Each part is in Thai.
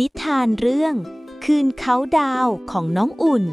นิทานเรื่อง คืนเขาดาวของน้องอุ่น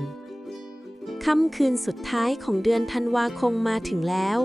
ค่ำคืนสุดท้ายของเดือนธันวาคมมาถึงแล้ว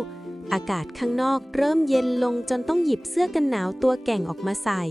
อากาศข้างนอกเริ่มเย็นลงจนต้องหยิบเสื้อกันหนาวตัวแก่งออกมาใส่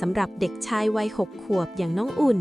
สำหรับเด็กชายวัยหกขวบอย่างน้องอุ่น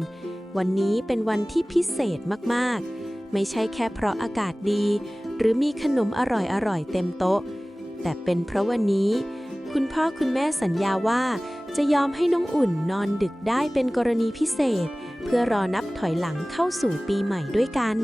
วันนี้เป็นวันที่พิเศษมากๆ ไม่ใช่แค่เพราะอากาศดี หรือมีขนมอร่อยๆเต็มโต๊ะ แต่เป็นเพราะวันนี้ คุณพ่อคุณแม่สัญญาว่า จะยอมให้น้องอุ่นนอนดึกได้เป็นกรณีพิเศษ เพื่อรอนับถอยหลังเข้าสู่ปีใหม่ด้วยกัน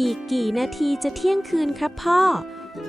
อีกกี่นาทีจะเที่ยงคืนครับพ่อ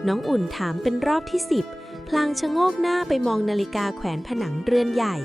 น้องอุ่นถามเป็นรอบที่สิบพลางชะโงกหน้าไปมองนาฬิกาแขวนผนังเรือนใหญ่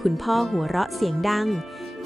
คุณพ่อหัวเราะเสียงดัง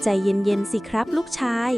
ใจเย็นๆสิครับลูกชาย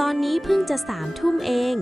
ตอนนี้เพิ่งจะสามทุ่มเอง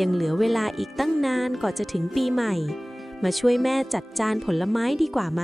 ยังเหลือเวลาอีกตั้งนานก่อนจะถึงปีใหม่ มาช่วยแม่จัดจานผลไม้ดีกว่าไหม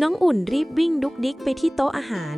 น้องอุ่นรีบวิ่งดุกดิกไปที่โต๊ะอาหาร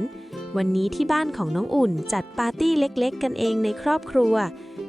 วันนี้ที่บ้านของน้องอุ่นจัดปาร์ตี้เล็กๆ กันเองในครอบครัว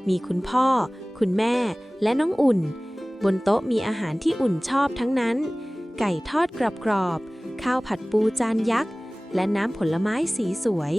มีคุณพ่อ คุณแม่ และน้องอุ่น บนโต๊ะมีอาหารที่อุ่นชอบทั้งนั้น ไก่ทอดกรอบๆ ข้าวผัดปูจานยักษ์ และน้ำผลไม้สีสวย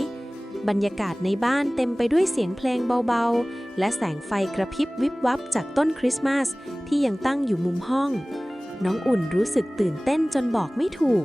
บรรยากาศในบ้านเต็มไปด้วยเสียงเพลงเบาๆ และแสงไฟกระพริบวิบวับจากต้นคริสต์มาสที่ยังตั้งอยู่มุมห้อง น้องอุ่นรู้สึกตื่นเต้นจนบอกไม่ถูก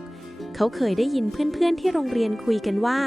เขาเคยได้ยินเพื่อนๆที่โรงเรียนคุยกันว่า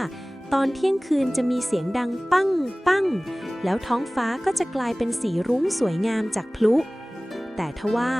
ตอนเที่ยงคืนจะมีเสียงดังปั้ง ปั้ง แล้วท้องฟ้าก็จะกลายเป็นสีรุ้งสวยงามจากพลุ แต่ทว่า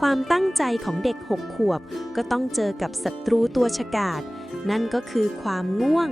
ความตั้งใจของเด็กหกขวบ ก็ต้องเจอกับศัตรูตัวฉกาจนั่นก็คือความง่วง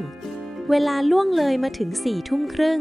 เวลาล่วงเลยมาถึงสี่ทุ่มครึ่ง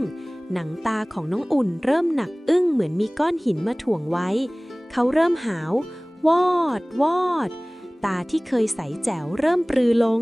หนังตาของน้องอุ่นเริ่มหนักอึ้งเหมือนมีก้อนหินมาถ่วงไว้ เขาเริ่มหาว วอด วอด ตาที่เคยใสแจ๋วเริ่มปรือลง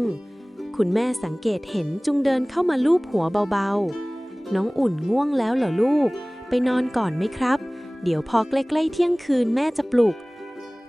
คุณแม่สังเกตเห็นจุงเดินเข้ามาลูบหัวเบาๆ น้องอุ่นง่วงแล้วเหรอลูก ไปนอนก่อนไหมครับ เดี๋ยวพอใกล้ๆเที่ยงคืนแม่จะปลุก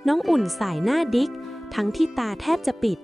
น้องอุ่นสายหน้าดิกทั้งที่ตาแทบจะปิด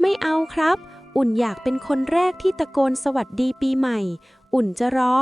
ไม่เอาครับ อุ่นอยากเป็นคนแรกที่ตะโกนสวัสดีปีใหม่ อุ่นจะรอ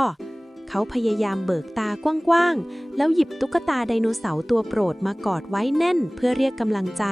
เขาพยายามเบิกตากว้างๆ แล้วหยิบตุ๊กตาไดโนเสาร์ตัวโปรดมากอดไว้แน่นเพื่อเรียกกำลังใจ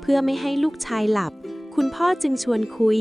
เพื่อไม่ให้ลูกชายหลับ คุณพ่อจึงชวนคุย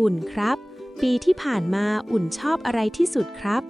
อุ่นครับ ปีที่ผ่านมาอุ่นชอบอะไรที่สุดครับ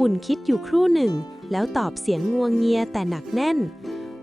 อุ่นคิดอยู่ครู่หนึ่ง แล้วตอบเสียงงวงเงียแต่หนักแน่น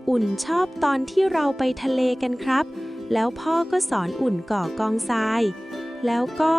อุ่นชอบตอนที่เราไปทะเลกันครับ แล้วพ่อก็สอนอุ่นก่อกองทราย แล้วก็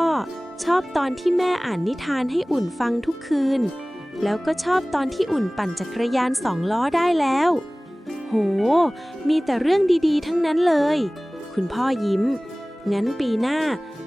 ชอบตอนที่แม่อ่านนิทานให้อุ่นฟังทุกคืน แล้วก็ชอบตอนที่อุ่นปั่นจักรยานสองล้อได้แล้ว โห มีแต่เรื่องดีๆ ทั้งนั้นเลย คุณพ่อยิ้ม งั้นปีหน้า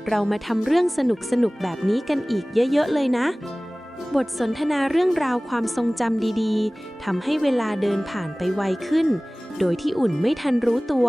เรามาทำเรื่องสนุกๆแบบนี้กันอีกเยอะ ๆ เลยนะ บทสนทนาเรื่องราวความทรงจำดีๆทำให้เวลาเดินผ่านไปไวขึ้น โดยที่อุ่นไม่ทันรู้ตัว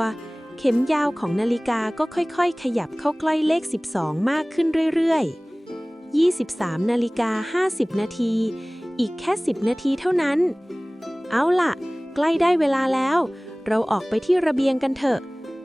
เข็มยาวของนาฬิกาก็ค่อยๆ ขยับเข้าใกล้เลข 12 มากขึ้นเรื่อยๆ 23 นาฬิกา 50 นาที อีกแค่ 10 นาทีเท่านั้น เอาล่ะ ใกล้ได้เวลาแล้ว เราออกไปที่ระเบียงกันเถอะ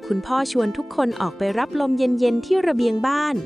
คุณพ่อชวนทุกคนออกไปรับลมเย็นๆ ที่ระเบียงบ้าน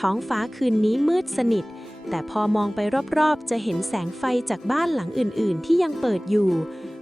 ท้องฟ้าคืนนี้มืดสนิท แต่พอมองไปรอบๆ จะเห็นแสงไฟจากบ้านหลังอื่นๆ ที่ยังเปิดอยู่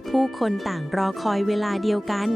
ผู้คนต่างรอคอยเวลาเดียวกัน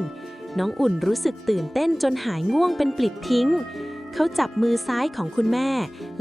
น้องอุ่นรู้สึกตื่นเต้นจนหายง่วงเป็นปลิดทิ้ง เขาจับมือซ้ายของคุณแม่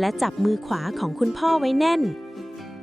และจับมือขวาของคุณพ่อไว้แน่น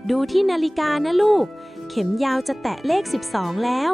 ดูที่นาฬิกานะลูก เข็มยาวจะแตะเลข 12 แล้ว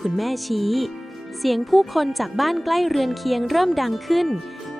คุณแม่ชี้ เสียงผู้คนจากบ้านใกล้เรือนเคียงเริ่มดังขึ้น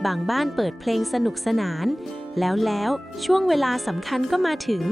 บางบ้านเปิดเพลงสนุกสนาน แล้วแล้วช่วงเวลาสำคัญก็มาถึง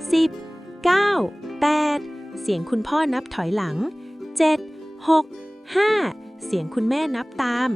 10 9 8 เสียงคุณพ่อนับถอยหลัง 7 6 5 เสียงคุณแม่นับตาม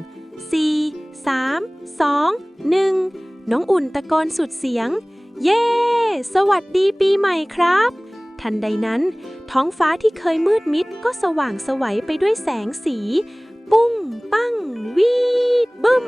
4 3 2 1 น้องอุ่นตะโกนสุดเสียง เย้ สวัสดีปีใหม่ครับ ทันใดนั้น ท้องฟ้าที่เคยมืดมิดก็สว่างสวัยไปด้วยแสงสี ปุ้ง ปั้ง วีด บึ้ม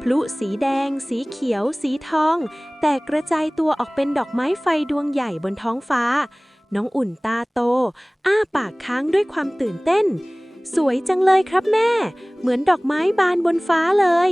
พลุสีแดง สีเขียว สีทอง แตกกระจายตัวออกเป็นดอกไม้ไฟดวงใหญ่บนท้องฟ้า น้องอุ่นตาโต อ้าปากค้างด้วยความตื่นเต้น สวยจังเลยครับแม่ เหมือนดอกไม้บานบนฟ้าเลย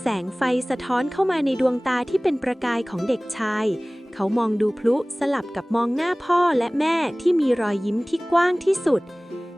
แสงไฟสะท้อนเข้ามาในดวงตาที่เป็นประกายของเด็กชาย เขามองดูพลุสลับกับมองหน้าพ่อและแม่ที่มีรอยยิ้มที่กว้างที่สุด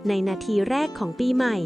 ในนาทีแรกของปีใหม่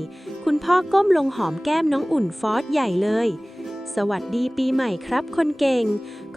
คุณพ่อก้มลงหอมแก้มน้องอุ่นฟอสใหญ่เลย สวัสดีปีใหม่ครับ คนเก่ง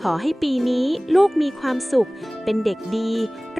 ขอให้ปีนี้ลูกมีความสุข เป็นเด็กดี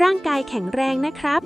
ร่างกายแข็งแรงนะครับ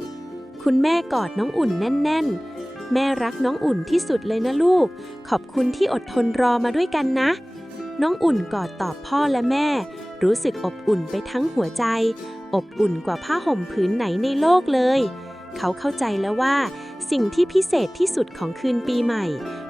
คุณแม่กอดน้องอุ่นแน่น ๆ แม่รักน้องอุ่นที่สุดเลยนะลูก ขอบคุณที่อดทนรอมาด้วยกันนะ น้องอุ่นกอดตอบพ่อและแม่ รู้สึกอบอุ่นไปทั้งหัวใจ อบอุ่นกว่าผ้าห่มผืนไหนในโลกเลย เขาเข้าใจแล้วว่า สิ่งที่พิเศษที่สุดของคืนปีใหม่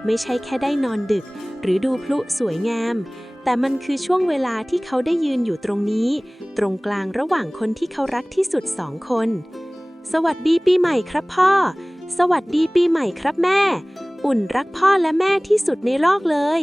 ไม่ใช่แค่ได้นอนดึก หรือดูพลุสวยงาม แต่มันคือช่วงเวลาที่เขาได้ยืนอยู่ตรงนี้ ตรงกลางระหว่างคนที่เขารักที่สุดสองคน สวัสดีปีใหม่ครับพ่อ สวัสดีปีใหม่ครับแม่ อุ่นรักพ่อและแม่ที่สุดในโลกเลย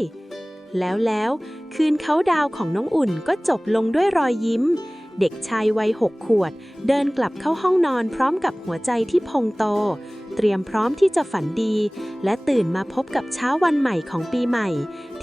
แล้วแล้วคืนเขาดาวของน้องอุ่นก็จบลงด้วยรอยยิ้ม เด็กชายวัยหกขวด เดินกลับเข้าห้องนอนพร้อมกับหัวใจที่พองโต เตรียมพร้อมที่จะฝันดี และตื่นมาพบกับเช้าวันใหม่ของปีใหม่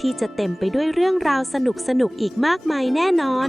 ที่จะเต็มไปด้วยเรื่องราวสนุกสนุกอีกมากมายแน่นอน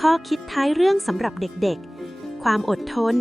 ข้อคิดท้ายเรื่องสำหรับเด็กๆ ความอดทน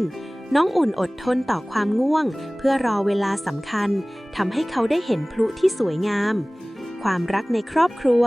น้องอุ่นอดทนต่อความง่วง เพื่อรอเวลาสำคัญทำให้เขาได้เห็นพลุที่สวยงาม ความรักในครอบครัว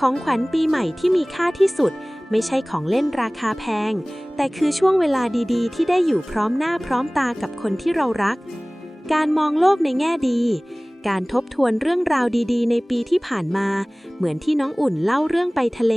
ของขวัญปีใหม่ที่มีค่าที่สุด ไม่ใช่ของเล่นราคาแพง แต่คือช่วงเวลาดีๆ ที่ได้อยู่พร้อมหน้าพร้อมตากับคนที่เรารัก การมองโลกในแง่ดี การทบทวนเรื่องราวดีๆ ในปีที่ผ่านมา เหมือนที่น้องอุ่นเล่าเรื่องไปทะเล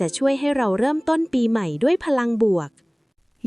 จะช่วยให้เราเริ่มต้นปีใหม่ด้วยพลังบวก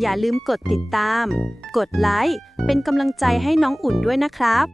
อย่าลืมกดติดตาม กดไลค์ เป็นกำลังใจให้น้องอุ่นด้วยนะครับ